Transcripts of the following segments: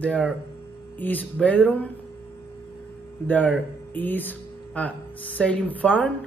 there is bedroom. There is a ceiling fan.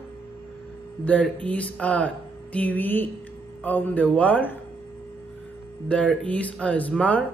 There is a TV on the wall. There is a smart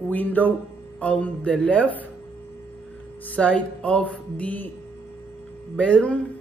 window on the left side of the bedroom.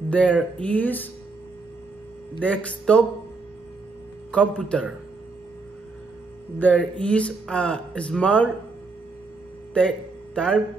There is desktop computer. There is a small table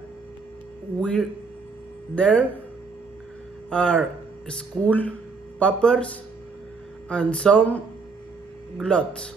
where there are school papers and some gloves.